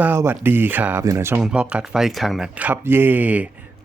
สวัสดีครับอยู่ในช่องคุณพ่อกัดไฟครั้งนะครับ เย่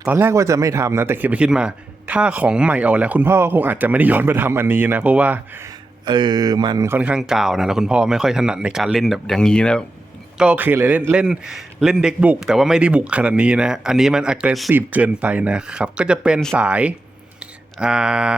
ตอนแรกว่าจะไม่ทำนะ แต่คิดไปคิดมา ถ้าของใหม่ออกแล้วคุณพ่อก็คงอาจจะไม่ได้ย้อนมาทำอันนี้นะ เพราะว่าเออมันค่อนข้างกาวนะแล้วคุณพ่อไม่ค่อยถนัดในการเล่นแบบอย่างนี้นะก็โอเคเลยเล่นเล่นเล่นเด็กบุก แต่ว่าไม่ได้บุกขนาดนี้นะ อันนี้มัน aggressive เกินไปนะครับ ก็จะเป็นสายอ่า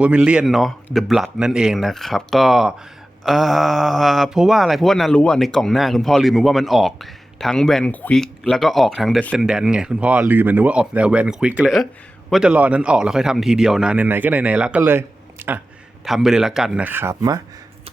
วอร์มิเลียนเนาะเดอะบลัดนั่นเองนะครับ ก็เอ่อเพราะว่าอะไรเพราะว่านารู้อะในกล่องหน้าคุณพ่อลืมไปว่ามันออกทั้งแวนควิกแล้วก็ออกทั้งเดซเซนแดนไงคุณพ่อลืมไปนึกว่าออกแต่แวนควิกก็เลยเออว่าจะรอนั้นออกแล้วค่อยทำทีเดียวนะไหนๆก็ไหนๆแล้วก็เลยอะทำไปเลยละกันนะครับมา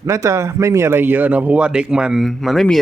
น่าจะไม่มีอะไรเยอะนะเพราะว่าเด็กมันมันไม่มี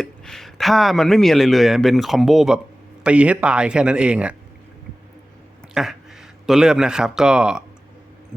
ถ้ามันไม่มีอะไรเลยมันเป็นคอมโบแบบตีให้ตายแค่นั้นเองอะอะตัวเริ่มนะครับก็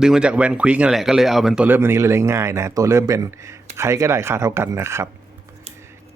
ดึงมาจากแวนควิกนั่นแหละก็เลยเอาเป็นตัวเริ่มตัวนี้เลยง่ายนะ ตัวเริ่มเป็นใครก็ได้ค่าเท่ากันนะครับ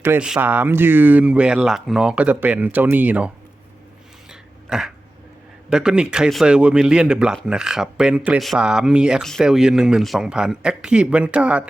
เกรดสามยืนแวนหลักเนาะก็จะเป็นเจ้าหนี้เนาะอะดักกนิกไคเซอร์เวอร์มิเลียนเดอะบลัดนะครับ เป็นเกรดสามมีแอคเซลยืนหนึ่งหมื่นสองพันแอคทีฟแวนการ์ด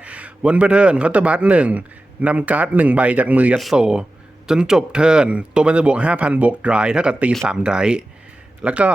วันเบเทิร์นเคาน์เตอร์บัตหนึ่งนำการ์ดหนึ่งใบจากมือยัดโซ จนจบเทิร์นตัวมันจะบวกห้าพันบวกไรเท่ากับตีสามไรแล้วก็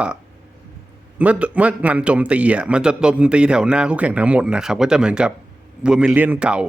เมื่อเมื่อมันโจมตีอะมันจะโจมตีแถวหน้าคู่แข่งทั้งหมดนะครับ ก็จะเหมือนกับเวอร์มิเลียนเก่า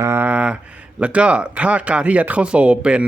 อ่าแล้วก็ถ้าการที่ยัดเข้าโซเป็น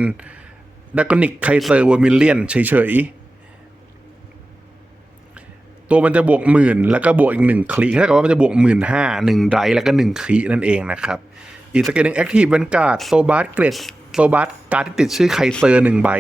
ดักนิกไคเซอร์เวอร์มิเลียนเฉยๆ ตัวมันจะบวกหมื่นแล้วก็บวกอีกหนึ่งคลิเท่ากับว่ามันจะบวกหมื่นห้าหนึ่งไรแล้วก็หนึ่งคลินั่นเองนะครับ อีกสเกลหนึ่งแอคทีฟเป็นการ์ดโซบาร์เกรสโซบาร์การ์ดที่ติดชื่อไคเซอร์หนึ่งใบ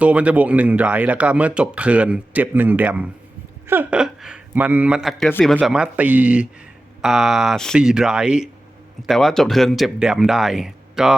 ตัวมันจะบวกหนึ่งไรแล้วก็เมื่อจบเทิร์นเจ็บหนึ่งแดม มันมันอักเสบมันสามารถตีอ่าสี่ไรแต่ว่าจบเทิร์นเจ็บแดมได้ ก็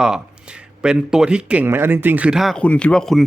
เป็นตัวที่เก่งไหมเอาจริง ๆ คือถ้าคุณคิดว่าคุณ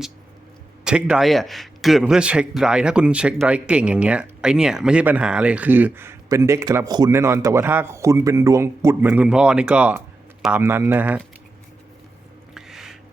เช็คไรอะเกิดเพื่อเช็คไรถ้าคุณเช็คไรเก่งอย่างเงี้ยไอเนี่ยไม่ใช่ปัญหาเลยคือเป็นเด็กสำหรับคุณแน่นอน แต่ว่าถ้าคุณเป็นดวงปุดเหมือนคุณพ่อนี่ก็ตามนั้นนะฮะ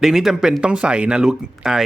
เด็กนี้จำเป็นต้องใส่นารุกไอ้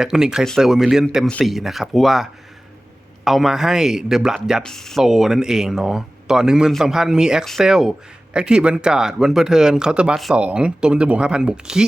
ดักนิกไคเซอร์เวมิเลียนเต็มสี่นะครับ เพราะว่าเอามาให้เดอะบลัดยัดโซนั่นเองเนาะต่อหนึ่งหมื่นสองพันมีแอคเซลแอคทีฟวันการ์ดวันเพอร์เทิร์นเคาน์เตอร์บัสสองตัวมันจะบวกห้าพันบวกคิ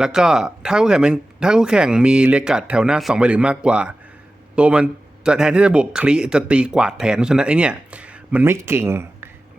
แล้วก็ถ้าคู่แข่งเป็นถ้าคู่แข่งมีเลกัดแถวหน้าสองใบหรือมากกว่า ตัวมันจะแทนที่จะบวกคลิจะตีกวาดแทนเพราะฉะนั้นไอเนี่ยมันไม่เก่ง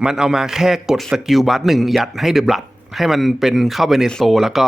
มันเอามาแค่กดสกิลบัสหนึ่งยัดให้เดอะบลัดให้มันเป็นเข้าไปในโซแล้วก็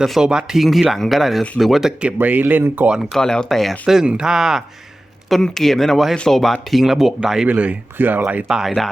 จะโซบัสทิ้งที่หลังก็ได้ หรือว่าจะเก็บไว้เล่นก่อนก็แล้วแต่ ซึ่งถ้าต้นเกมแนะนำว่าให้โซบัสทิ้งแล้วบวกไดไปเลยเผื่อไหลตายได้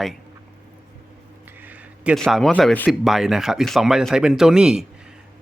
เกรดสามก็ใส่ไปสิบใบนะครับ อีกสองใบจะใช้เป็นเจ้าหนี้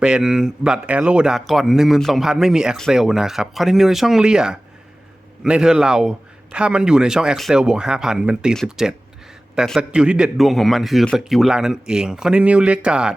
เป็นบลัดแอโร่ดากอนหนึ่งหมื่นสองพันไม่มีแอคเซลนะครับคอนติเนียในช่องเลียในเทิร์นเราถ้ามันอยู่ในช่อง Excel บวก 5,000เป็นตี 17 แต่สกิลที่เด็ดดวงของมันคือสกิลล่างนั่นเอง Continue เรียกาด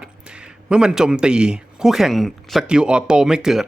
มื่อมันโจมตี คู่แข่งสกิลออโต้ไม่เกิด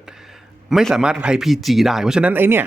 ไม่สามารถใช้ PG ได้ เพราะฉะนั้นไอเนี่ย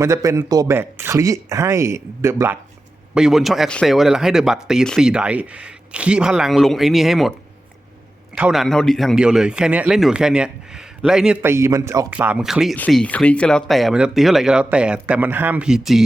มันจะเป็นตัวแบกคลิให้เดอะบลัดไปอยู่บนช่อง Excel อะไรแล้วให้เดอะบลัดตี4ไดคีพลังลงไอ้นี่ให้หมด เท่านั้นเท่าดีทางเดียวเลยแค่นี้เล่นอยู่แค่นี้และไอ้นี่ตีมันจะออกสามคลิสี่คลิก็แล้วแต่มันจะตีเท่าไหร่ก็แล้วแต่ แต่มันห้ามพีจี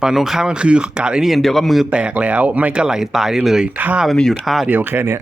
ฝั่งตรงข้ามก็คือการดไอ้นี่อันเดียวก็มือแตกแล้ว ไม่ก็ไหลตายได้เลยถ้ามันมีอยู่ท่าเดียวแค่เนี้ย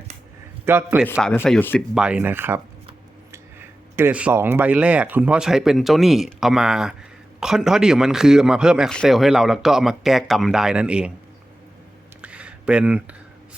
ก็เกรดสามจะใส่อยู่สิบใบนะครับ เกรดสองใบแรกคุณพ่อใช้เป็นเจ้าหนี้เอามาข้อดีของมันคืออามาเพิ่ม Excel ให้เราแล้วก็เอามาแก้กรรมได้นั่นเอง เป็น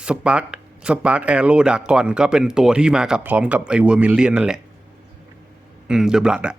สปาร์ k สปาร์ k แอโร่ดากอนก็เป็นตัวที่มากับพร้อมกับไอเวอร์มิเลียนนั่นแหละ อืมเดอะบลัดอะ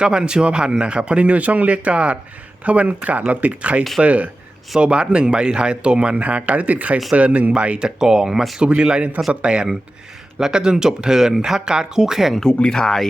ก้าพันชิวพันนะครับ คอนติเนียช่องเรียกการ์ดถ้าวันการ์ดเราติดไคเซอร์ โซบัสหนึ่งใบท้ายตัวมันหาการดที่ติดไคเซอร์หนึ่งใบจากกองมาซูพิลิไลท์ในทัสแตน แล้วก็จนจบเทินถ้าการ์ดคู่แข่งถูกรีทาย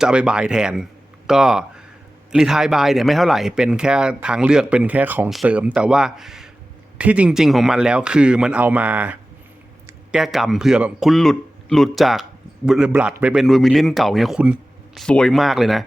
จะไปบายแทน ก็รีทายบายเนี่ยไม่เท่าไหร่เป็นแค่ทางเลือกเป็นแค่ของเสริม แต่ว่าที่จริง ๆของมันแล้วคือมันเอามาแก้กรรมเผื่อแบบคุณหลุดหลุดจากบลัดไปเป็นเวอร์มิเลียนเก่าเนี่ยคุณซวยมากเลยนะ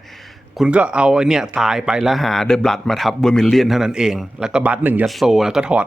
คุณก็เอาไอเนี่ยตายไปแล้วหาเดอะบลัดมาทับเวอร์มิเลียนเท่านั้นเอง แล้วก็บัตหนึ่งยัดโซ แล้วก็ถอด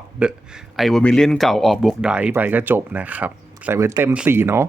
ไอเวอร์มิเลียนเก่าออกบวกไดไปก็จบนะครับ ใส่ไว้เต็มสี่เนาะ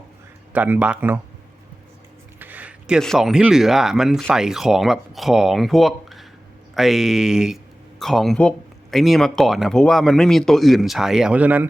กันบักเนาะเกียร์สองที่เหลืออะมันใส่ของแบบของพวกไอของพวกไอ้นี่มาก่อนนะเพราะว่ามันไม่มีตัวอื่นใช้อะเพราะฉะนั้น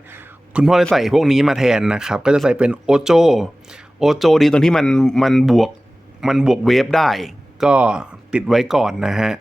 คุณพ่อเลยใส่พวกนี้มาแทนนะครับ ก็จะใส่เป็นโอโจโอโจดีตรงที่มันมันบวกมันบวกเวฟได้ ก็ ติดไว้ก่อนนะฮะ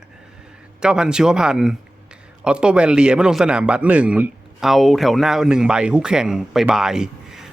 9,000 ชิวพันออโต้แวนเลียไม่ลงสนามบัตรหนึ่งเอาแถวหน้าหนึ่งใบคู่แข่งไปบาย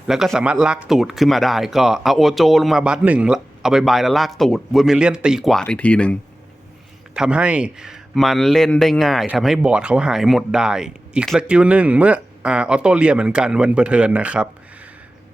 แล้วก็สามารถลากตูดขึ้นมาได้ ก็เอาโอโจลงมาบัตรหนึ่งเอาไปบายแล้วลากตูดเวอร์มิเลียนตีกวาดอีกทีหนึ่งทำให้มันเล่นได้ง่ายทำให้บอร์ดเขาหายหมดได้ อีกสกิลหนึ่งเมื่ออ่าออโต้เลียเหมือนกันวันเปอร์เทินนะครับ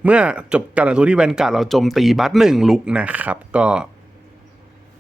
เมื่อจบการต่อสู้ที่แวนการ์ดเราโจมตีบัตหนึ่งลุกนะครับ ก็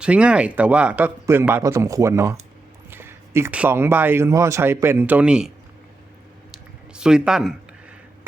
ใช้ง่ายแต่ว่าก็เปลืองบัตพอสมควรเนาะอีกสองใบคุณพ่อใช้เป็นเจ้านี่ซุยตัน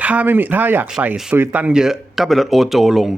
ถ้าไม่มีถ้าอยากใส่ซุยตันเยอะก็ไปลดโอโจลง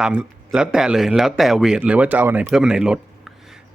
ตามแล้วแต่เลยแล้วแต่เวทเลยว่าจะเอาไหนเพิ่มอันไหนลด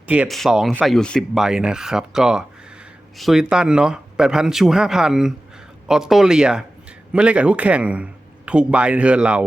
เกรดสองใส่อยู่สิบใบนะครับ ก็ซุยตันเนาะแปดพันชูห้าพันออโตเลียเมื่อเล่นกับคู่แข่งถูกบายในเทิร์นเรา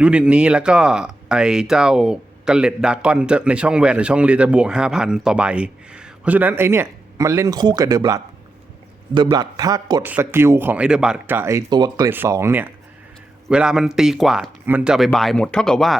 ยูนิตนี้แล้วก็ไอเจ้า กัลเลตดดากอนจะในช่องแวนหรือช่องเรียจะบวกห้าพันต่อใบ เพราะฉะนั้นไอเนี่ยมันเล่นคู่กับเดอะบลัดเดอะบลัดถ้ากดสกิลของไอเดอะบลัดกับไอตัวเกรดสองเนี่ย เวลามันตีกวาดมันจะไปบายหมด เท่ากับว่า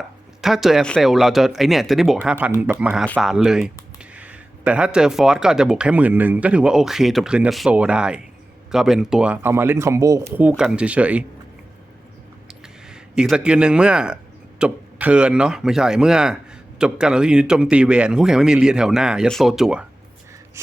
ถ้าเจอแอสเซลเราจะไอเนี่ยจะได้บวกห้าพันแบบมหาศาลเลย แต่ถ้าเจอฟอสก็อาจจะบวกแค่หมื่นหนึ่งก็ถือว่าโอเค จบเทิร์นยัโซได้ ก็เป็นตัวเอามาเล่นคอมโบคู่กันเฉยๆอีกสกิลหนึ่งเมื่อ เทิร์นเนาะไม่ใช่เมื่อจบการต่อสู้ยูนิตโจมตีแวนคู่แข่งไม่มีเรียแถวหน้า ยัดโซจั่ว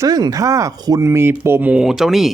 ซึ่งถ้าคุณมีโปรโมเจ้านี่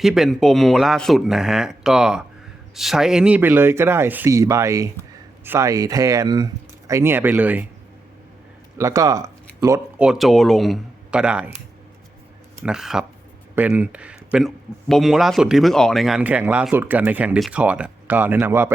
ที่เป็นโปรโมล่าสุดนะฮะ ก็ใช้ไอ้นี่ไปเลยก็ได้สี่ใบ ใส่แทนไอเนี่ยไปเลย แล้วก็ลดโอโจลงก็ได้นะครับ เป็นเป็นโปรโมล่าสุดที่เพิ่งออกในงานแข่งล่าสุดกันในแข่ง Discord อะก็แนะนำว่าไป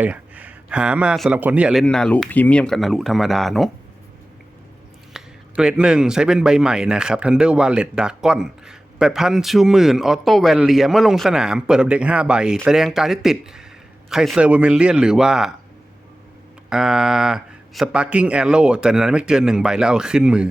หามาสำหรับคนที่อยากเล่นนารุพรีเมียมกับนารุธรรมดาเนาะเกรดหนึ่งใช้เป็นใบใหม่นะครับ Thunder Wallet Dragon 8,000ชูหมื่นออโต้แวนเลียเมื่อลงสนามเปิดรับเด็ก 5 ใบ แสดงการที่ติดไคเซอร์เวอร์มิเลียนหรือว่าอ่าสปาร์กิ้งแอโร่แต่นั้นไม่เกินหนึ่งใบแล้วเอาขึ้นมือ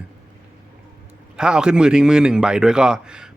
ถ้าเอาขึ้นมือทิ้งมือหนึ่งใบโดยก็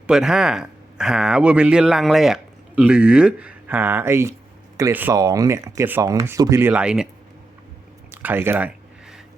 เปิดห้าหาเวอร์มิเลียนล่างแรก หรือหาไอ เกรดสองเนี่ย เกรดสองซูพิเรียไลท์เนี่ย ใครก็ได้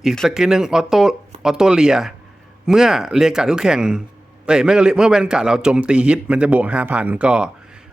อีกสกิลหนึ่งออโต้ออโต้เลีย เมื่อเรียกาดทุกแข่ง เอ้ยเมื่อเมื่อแวนการ์ดเราโจมตีฮิต มันจะบวกห้าพันก็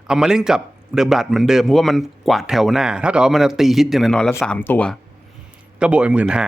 เอามาเล่นกับเดอะบลัดเหมือนเดิม เพราะว่ามันกวาดแถวหน้า ถ้าเกับว่ามันตีฮิตอย่างน้อยๆละสามตัว ก็บวกไปหมื่นห้า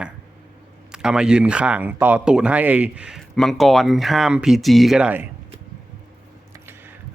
เอามายืนข้าง ต่อตูดให้ไอ้มังกรห้ามพีจีก็ได้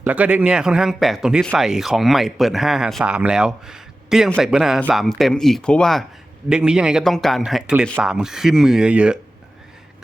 แล้วก็เด็กเนี้ยค่อนข้างแปลกตรงที่ใส่ของใหม่เปิดห้าหาสามแล้ว ก็ยังใส่เปิดหาหาสามเต็มอีก เพราะว่าเด็กนี้ยังไงก็ต้องการเกรดสามขึ้นมือเยอะ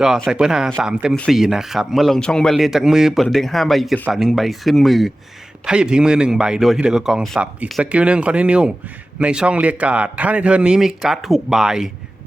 ก็ใส่เปิดหาสามเต็มสี่นะครับ เมื่อลงช่องแบนเลียจากมือเปิดเด็กห้าใบเกรดสามหนึ่งใบขึ้นมือ ถ้าหยิบทิ้งมือหนึ่งใบโดยที่เหลือก็กองสับอีกสกิลหนึ่งคอนติเนียในช่องเรียกการ์ดถ้าในเทิร์นนี้มีการ์ดถูกใบ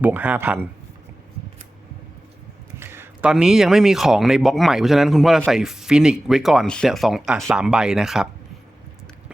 บวกห้าพัน ตอนนี้ยังไม่มีของในบล็อกใหม่ เพราะฉะนั้นคุณพ่อจะใส่ฟินิกไว้ก่อนเสียสองอะสามใบนะครับ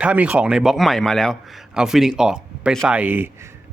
ถ้ามีของในบล็อกใหม่มาแล้ว เอาฟินิกออกไปใส่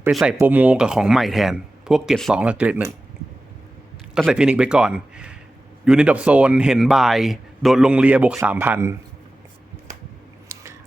ไปใส่โปรโมกับของใหม่แทน พวกเกรดสองกับเกรดหนึ่งก็ใส่ฟินิกไปก่อน อยู่ในดับโซนเห็นบาย โดดลงเรียบวกสามพัน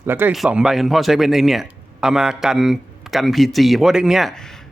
แล้วก็อีกสองใบคุณพ่อใช้เป็นไอเนี่ยเอามากันกันพีจีเพราะเด็กเนี้ย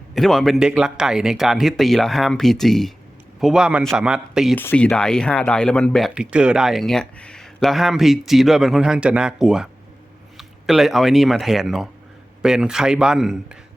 อย่างที่บอกมันเป็นเด็กลักไก่ในการที่ตีแล้วห้ามพีจี เพราะว่ามันสามารถตีสี่ไดห้าไดแล้วมันแบกทิกเกอร์ได้อย่างเงี้ย แล้วห้ามพีจีด้วยมันค่อนข้างจะน่ากลัว ก็เลยเอาไอ้นี่มาแทนเนาะเป็นไคบัน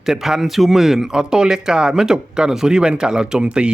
เจ็ดพันชูหมื่นออโต้เลกการ์ดเมื่อจบการต่อสู้ที่แวนการ์ดเราโจมตี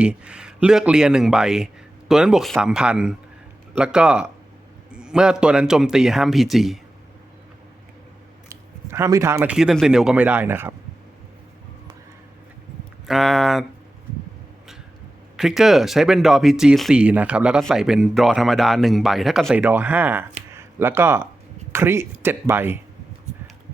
เลือกเรียหนึ่งใบ ตัวนั้นบวกสามพันแล้วก็เมื่อตัวนั้นโจมตีห้ามพีจีห้ามพิทักษ์นะคิดเซนติเนลก็ไม่ได้นะครับ อ่า ทริกเกอร์ใช้เป็นดอ PG 4นะครับ แล้วก็ใส่เป็นดอธรรมดา 1 ใบ ถ้าก็ใส่ดอ 5 แล้วก็คริ7ใบ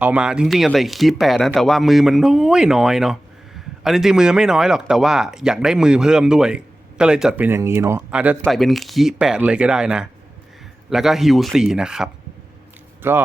เอามาจริงๆจะใส่คีแปดนะ แต่ว่ามือมันน้อยน้อยเนาะอันนี้จริงๆมือไม่น้อยหรอกแต่ว่าอยากได้มือเพิ่มด้วย ก็เลยจัดเป็นอย่างนี้เนาะอาจจะใส่เป็นคีแปดเลยก็ได้นะ แล้วก็ฮิวสี่นะครับ ก็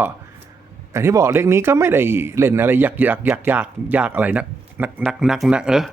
อย่างที่บอกเลขนี้ก็ไม่ได้เล่นอะไรยากยากยากยากยากอะไรนะนักนักนักนะเออ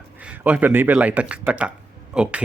โอ้ยเป็นนี้เป็นไรตะตะกัก โอเค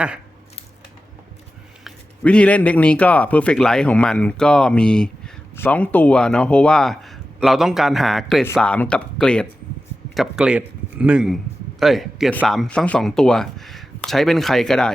อะ วิธีเล่นเด็กนี้ก็ Perfect Light ของมันก็มีสองตัวเนาะเพราะว่าเราต้องการหาเกรดสามกับเกรดกับเกรดหนึ่งเอ้ย เกรดสามทั้งสองตัว ใช้เป็นใครก็ได้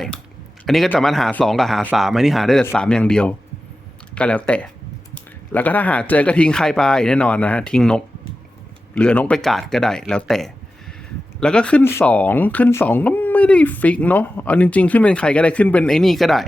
อันนี้ก็สามารถหาสองกับหาสามอันนี้หาได้แต่สามอย่างเดียว ก็แล้วแต่ แล้วก็ถ้าหาเจอก็ทิ้งใครไปแน่นอนนะฮะ ทิ้งนก เหลือนกไปกาดก็ได้แล้วแต่ แล้วก็ขึ้นสองขึ้นสองก็ ไม่ได้ฟิกเนาะเอาจริง ๆ ขึ้นเป็นใครก็ได้ขึ้นเป็นไอ้นี่ก็ได้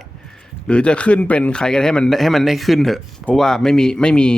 หรือจะขึ้นเป็นใครก็ได้ให้มันให้มันได้ขึ้นเถอะ เพราะว่าไม่มีไม่มี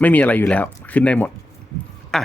ไม่มีอะไรอยู่แล้ว ขึ้นได้หมด อะ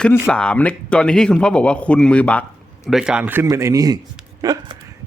ขึ้นสามในกรณีที่คุณพ่อบอกว่าคุณมือบักโดยการขึ้นเป็นไอ้นี่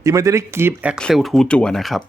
อีมันจะได้กีฟ Excel 2จั่วนะครับ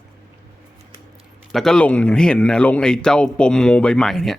แล้วก็ลงอย่างที่เห็นนะลงไอ้เจ้าโปรโมใบใหม่เนี่ย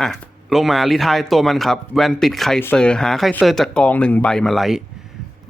อะ ลงมารีทายตัวมันครับ แวนติดไคเซอร์ หาไคเซอร์จากกองหนึ่งใบมาไลท์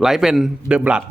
ไลท์เป็นเดอะบลัด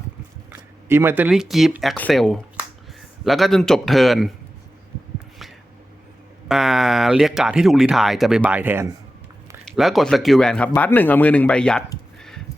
อีมันจะได้กีฟ Excel แล้วก็จนจบเทิร์นอ่าเรียกการ์ดที่ถูกรีทายจะไปบายแทน แล้วกดสกิลแวนครับบัตหนึ่งเอามือหนึ่งใบยัด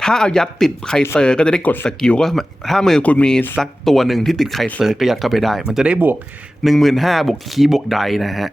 ถ้าเอายัดติดไคเซอร์ก็จะได้กดสกิลก็ถ้ามือคุณมีสักตัวหนึ่งที่ติดไคเซอร์ก็ยัดเข้าไปได้ มันจะได้บวกหนึ่งหมื่นห้าบวกคีบวกไดนะฮะ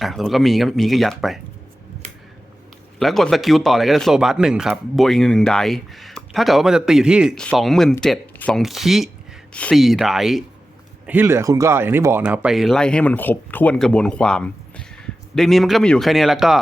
อะสมมติก็มีก็มีก็ยัดไป แล้วกดสกิลต่ออะไรก็ได้โซบัสหนึ่งครับบวกอีกหนึ่งได ถ้าเกิดว่ามันจะตีอยู่ที่สองหมื่นเจ็ดสองคีสี่ไดที่เหลือคุณก็อย่างที่บอกนะครับไปไล่ให้มันครบถ้วนกระบวนความ เด็กนี้มันก็มีอยู่แค่นี้แล้วก็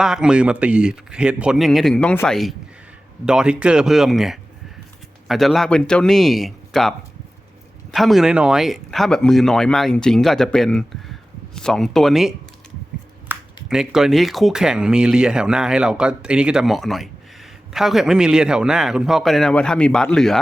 ลากมือมาตีเหตุผลอย่างเงี้ยถึงต้องใส่ดอทิกเกอร์เพิ่มไงอาจจะลากเป็นเจ้าหนี้กับถ้ามือน้อยๆ ถ้าแบบมือน้อยมากจริง ๆ ก็อาจจะเป็นสองตัวนี้ ในกรณีที่คู่แข่งมีเลียแถวหน้าให้เราก็ไอ้นี้ก็จะเหมาะหน่อย ถ้าแข่งไม่มีเลียแถวหน้า คุณพ่อก็แนะนำว่าถ้ามีบัสเหลือ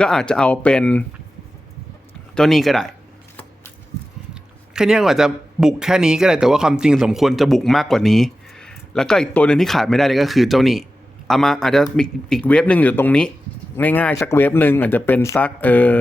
ก็อาจจะเอาเป็นเจ้านี้ก็ได้แค่นี้อาจจะบุกแค่นี้ก็ได้แต่ว่าความจริงสมควรจะบุกมากกว่านี้ แล้วก็อีกตัวหนึ่งที่ขาดไม่ได้เลยก็คือเจ้านี่เอามาอาจจะมีอีกเวฟหนึ่งอยู่ตรงนี้ ง่ายๆสักเวฟหนึ่งอาจจะเป็นซักเออ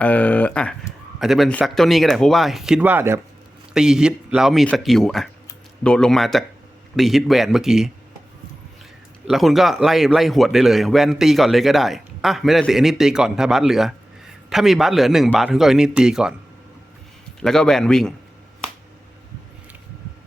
เอออะอาจจะเป็นซักเจ้านี่ก็ได้เพราะว่าคิดว่าเดี๋ยวตีฮิตแล้วมีสกิลอะ โดดลงมาจากตีฮิตแวนเมื่อกี้ แล้วคุณก็ไล่ไล่หวดได้เลย แวนตีก่อนเลยก็ได้ อะไม่ได้ตีอันนี้ตีก่อนถ้าบัสเหลือ ถ้ามีบัสเหลือหนึ่งบัสคุณก็เอาอันนี้ตีก่อน แล้วก็แวนวิ่ง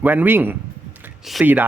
แวนวิ่งสี่ได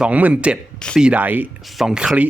สองหมื่นเจ็ดสี่ไดสองคลิ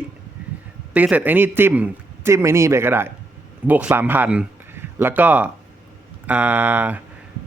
ตีเสร็จไอ้นี่จิ้ม จิ้มไอ้นี่ไปก็ได้ บวกสามพันแล้วก็อ่า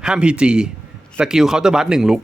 ห้ามพีจีสกิลเคาน์เตอร์บัสหนึ่งลุก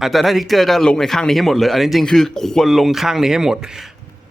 อาจจะถ้าทิกเกอร์ก็ลงไอ้ข้างนี้ให้หมดเลย อันนี้จริงๆคือควรลงข้างนี้ให้หมด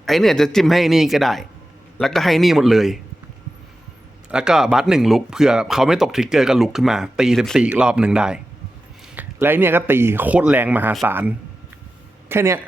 ไอ้เนี่ยจะจิ้มให้นี่ก็ได้ แล้วก็ให้นี่หมดเลย แล้วก็บัสหนึ่งลุกเผื่อเขาไม่ตกทริกเกอร์ก็ลุกขึ้นมา ตีสิบสี่รอบหนึ่งได้ และไอ้เนี่ยก็ตีโคตรแรงมหาศาล แค่เนี้ย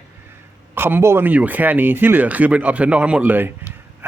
คอมโบมันมีอยู่แค่นี้ที่เหลือคือเป็นออปชั่นอลทั้งหมดเลย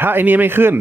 ถ้าไอ้นี่ไม่ขึ้น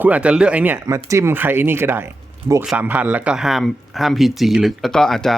คุณอาจจะเลือกไอ้นี่มาจิ้มใครไอ้นี่ก็ได้ บวกสามพันแล้วก็ห้ามห้ามพีจีหรือ แล้วก็อาจจะ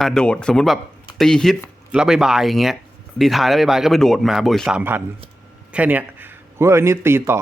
อะโดด สมมุติแบบตีฮิตแล้วบายบายอย่างเงี้ย ดีทายแล้วบายบายก็ไปโดดมาบวกสามพันแค่เนี้ยคุณเอาไอ้นี่ตีต่อ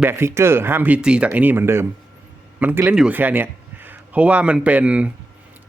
แบกทิกเกอร์ห้ามพีจีจากไอ้นี่เหมือนเดิม มันก็เล่นอยู่แค่เนี้ยเพราะว่ามันเป็น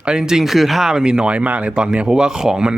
เอาจริง ๆ คือท่ามันมีน้อยมากเลยตอนเนี้ยเพราะว่าของมัน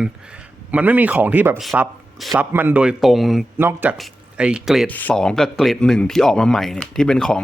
มันไม่มีของที่แบบซับซับมันโดยตรงนอกจากไอ้เกรดสองกับเกรดหนึ่งที่ออกมาใหม่เนี่ยที่เป็นของ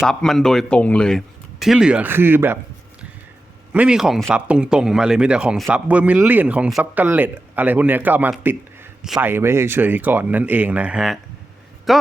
ซับมันโดยตรงเลย ที่เหลือคือแบบ ไม่มีของซับตรงๆมาเลยมีแต่ของซับเวอร์มิลเลียนของซับกันเลตอะไรพวกนี้ก็เอามาติดใส่ไว้เฉยๆก่อนนั่นเองนะฮะ ก็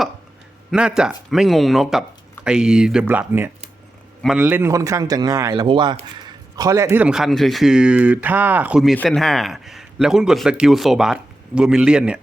น่าจะไม่งงเนาะกับไอ้เดอะบลัดเนี่ย มันเล่นค่อนข้างจะง่ายแล้วเพราะว่าข้อแรกที่สำคัญคือคือถ้าคุณมีเส้นห้าแล้วคุณกดสกิลโซบัสเวอร์มิลเลียนเนี่ย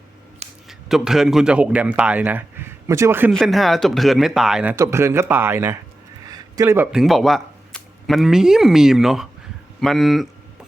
จบเทิร์นคุณจะหกแดมตายนะไม่ใช่ว่าขึ้นเส้นห้าแล้วจบเทิร์นไม่ตายนะ จบเทิร์นก็ตายนะ ก็เลยแบบถึงบอกว่า มันมีมมีมเนาะ มัน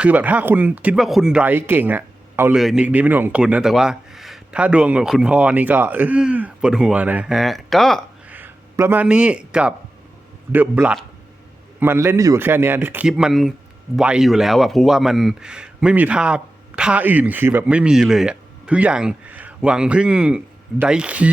คือแบบถ้าคุณคิดว่าคุณไรเก่งอะเอาเลยนิกนี้เป็นของคุณนะ แต่ว่าถ้าดวงกับคุณพ่อนี่ก็ปวดหัวนะฮะ ก็ประมาณนี้กับเดอะบลัดมันเล่นได้อยู่แค่เนี้ยคลิปมันไวอยู่แล้วอะเพราะว่ามันไม่มีท่าท่าอื่นคือแบบไม่มีเลยอะทุกอย่างหวังพึ่งไดคี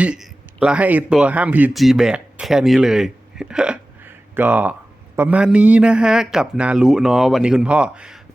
แล้วให้ตัวห้ามพีจีแบกแค่นี้เลย ก็ ประมาณนี้นะฮะ กับนารุเนาะวันนี้คุณพ่อ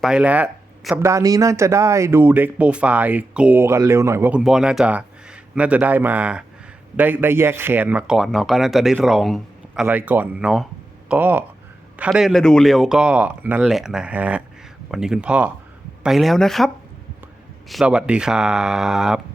ไปแล้วสัปดาห์นี้น่าจะได้ดูเด็กโปรไฟล์โกกันเร็วหน่อยเพราคุณพ่อน่าจะน่าจะได้มาได้ได้แยกแคนมาก่อนเนาะก็น่าจะได้ลองอะไรก่อนเนาะก็ถ้าได้ระดูเร็วก็นั่นแหละนะฮะ วันนี้คุณพ่อไปแล้วนะครับ สวัสดีครับ